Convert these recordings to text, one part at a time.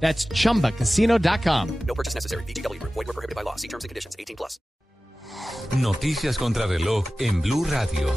That's chumbacasino.com. No purchase necessary. BGW. Void were prohibited by law. See terms and conditions. 18 plus. Noticias contra reloj en Blue Radio.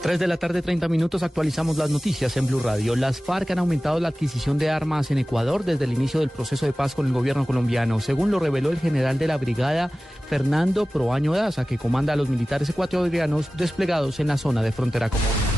3 de la tarde, 30 minutos, actualizamos las noticias en Blue Radio. Las FARC han aumentado la adquisición de armas en Ecuador desde el inicio del proceso de paz con el gobierno colombiano, según lo reveló el general de la brigada Fernando Proaño Daza, que comanda a los militares ecuatorianos desplegados en la zona de frontera común.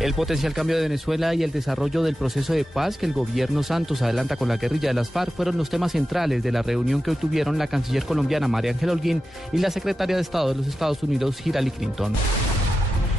El potencial cambio de Venezuela y el desarrollo del proceso de paz que el gobierno Santos adelanta con la guerrilla de las FARC fueron los temas centrales de la reunión que hoy tuvieron la canciller colombiana María Ángel Holguín y la secretaria de Estado de los Estados Unidos Hillary Clinton.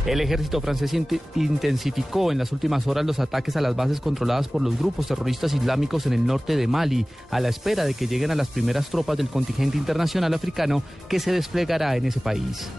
El ejército francés int- intensificó en las últimas horas los ataques a las bases controladas por los grupos terroristas islámicos en el norte de Mali, a la espera de que lleguen a las primeras tropas del contingente internacional africano que se desplegará en ese país.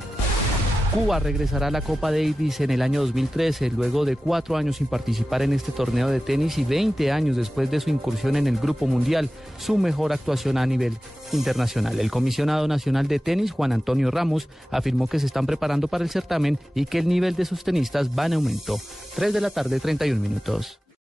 Cuba regresará a la Copa Davis en el año 2013, luego de cuatro años sin participar en este torneo de tenis y 20 años después de su incursión en el Grupo Mundial, su mejor actuación a nivel internacional. El comisionado nacional de tenis, Juan Antonio Ramos, afirmó que se están preparando para el certamen y que el nivel de sus tenistas va en aumento. 3 de la tarde, 31 minutos.